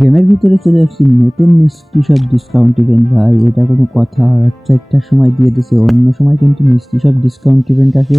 গেমের ভিতরে চলে আসছি, নতুন মিষ্টি সব ডিসকাউন্ট ইভেন্ট ভাই, এটা কোনো কথা রাত চারটার সময় দিয়ে দিছে, অন্য সময় কিন্তু মিষ্টি সব ডিসকাউন্ট ইভেন্ট আসে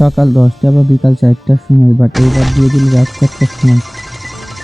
সকাল দশটা বা বিকাল চারটার সময় বাট এইবার দিয়ে দিল রাত চারটার সময়।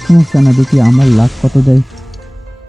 সমস্যা না, দেখি আমার লাখ কত দেয়।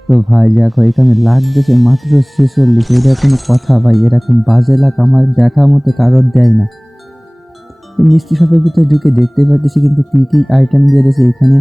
তো ভাই দেখো এখানে লাখ দিয়েছে, মাত্র ছেচল্লিশ, এটা কোনো কথা ভাই, এরকম বাজে লাখ আমার দেখা মতো কারোর দেয় না। মিষ্টি শপের ভিতরে ঢুকে দেখতে পাচ্ছি কিন্তু কী কী আইটেম দিয়ে দিয়েছে, এখানে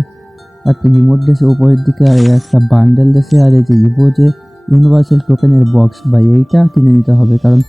একটা রিমোট দেশে, উপরের দিকে আর একটা বান্ডেল দেশে, আর এই যে ইভো যে ইউনিভার্সাল টোকেনের বক্স ভাই, এইটা কিনে নিতে হবে, কারণ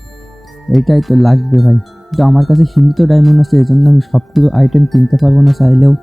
এইটাই তো লাগবে, ভাই। তো আমার কাছে সীমিত ডায়মন্ড আছে এই জন্য আমি সবগুলো আইটেম কিনতে পারব না চাইলেও।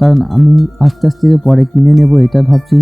কারণ আমি আস্তে আস্তে পরে কিনে নেব, এটা ভাবছি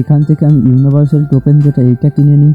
এখান থেকে আমি ইউনিভার্সাল টোকেন যেটা, এইটা কিনে নিই।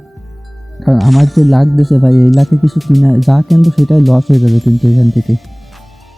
কারণ আমার যে লাখ দেশে, ভাই, এই লাখে কিছু কিনা, যা কিনবো সেটাই লস হয়ে যাবে কিন্তু এখান থেকে।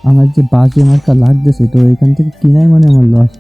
আমার যে বাজে মার্কা লাগতেছে তো এখান থেকে কিনাই মানে আমার লস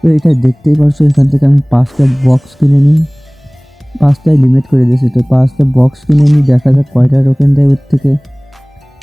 তো এটা দেখতেই পারছ, এখান থেকে আমি পাঁচটা বক্স কিনে নিই। পাঁচটায় লিমিট করে দিয়েছে, তো পাঁচটা বক্স কিনে নিই, দেখা যাক কয়টা টোকেন দেয় ওর থেকে।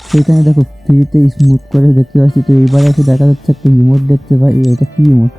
সেখানে দেখো ফ্রিতে স্মুথ করে দেখতে পাচ্ছি, তো এবার এসে দেখা যাচ্ছে একটা ইমোট দেখতে পাই এটা কি ইমোট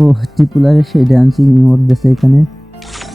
ও ট্রিপুলারের সেই ড্যান্সিং ইমোট দিয়েছে এখানে।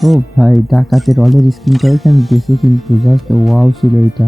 ও ভাই, ডাকাতের রলের স্ক্রিন স্ক্রিনটা এখানে দিয়েছে কিন্তু জাস্ট ওয়াও ছিল এইটা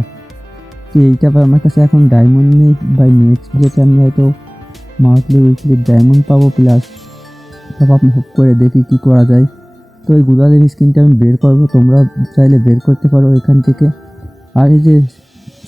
তো এইটা আমার কাছে এখন ডায়মন্ড নেই বাই নেক্সট ডেটে আমি হয়তো মান্থলি উইকলি ডায়মন্ড পাবো প্লাস টপ মুভ করে দেখি কি করা যায়। তো এই গুগলের স্ক্রিনটা আমি বের করব, তোমরা চাইলে বের করতে পারো এখান থেকে। আর এই যে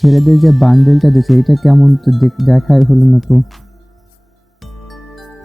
ছেলেদের যে বান্ডেলটা দিয়েছে, এটা কেমন তো দেখ- দেখাই হলো না তো।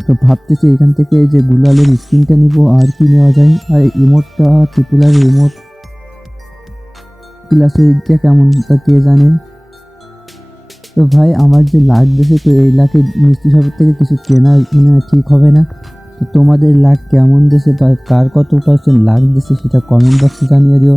তো ভাবতেছি এখান থেকে এই যে গুলালের স্ক্রিনটা নিব, আর কি নেওয়া যায়? আর ইমোটটা ট্রিপুলার ইমোট প্লাস এইটা কেমন তা কে জানে? তো ভাই, আমার যে দেশে তো এই লাখে মিষ্টি শপের থেকে কিছু কেনা মানে ঠিক হবে না। তোমাদের লাখ কেমন দেশে কার কত পার্সেন্ট লাখ দেশে সেটা কমেন্ট বক্সে জানিয়ে দিও।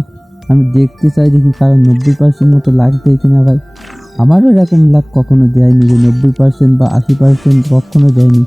আমি দেখতে চাই দেখি কারণ নব্বই পার্সেন্ট মতো লাখ দেয় কিনা ভাই। আমারও এরকম লাখ কখনো দেয়নি যে নব্বই পার্সেন্ট বা আশি পার্সেন্ট কখনো দেয়নি।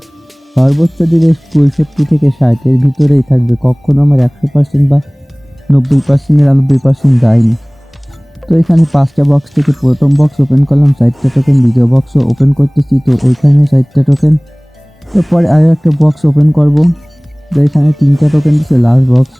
সর্বোচ্চ দিলে পঁয়ষট্টি থেকে ষাটের ভিতরেই থাকবে। কখনো আমার একশো পার্সেন্ট বা নব্বই পার্সেন্ট নিরানব্বই পার্সেন্ট দেয়নি। তো এখানে পাঁচটা বক্স থেকে প্রথম বক্স ওপেন করলাম, চারটা টোকেন দ্বিতীয় বক্সও ওপেন করতেছি। তো ওইখানে চারটা টোকেন তো পরে আরও একটা বক্স ওপেন করব। তো এখানে তিনটা টোকেন দিচ্ছে লাস্ট বক্স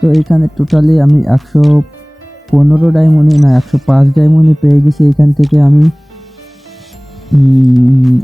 তো এখানে টোটালি আমি একশো পনেরো ডায়মন্ডে না, একশো পাঁচ ডায়মন্ডে পেয়ে গেছি এখান থেকে আমি।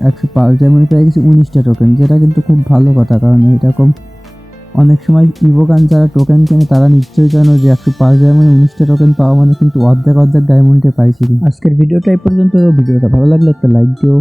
একশো পাঁচ ডায়মন্ডে পেয়ে গেছি উনিশটা টোকেন যেটা কিন্তু খুব ভালো কথা, কারণ এরকম অনেক সময় ইভোগান যারা টোকেন কেনে, তারা নিশ্চয়ই জানো যে একশো পাঁচ ডায়মন্ড উনিশটা টোকেন পাওয়া মানে কিন্তু অর্ধেক অর্ধেক ডায়মন্ডে পাইছি। আজকের ভিডিওটা এই পর্যন্ত, ভিডিওটা ভালো লাগলে একটা লাইক দিও।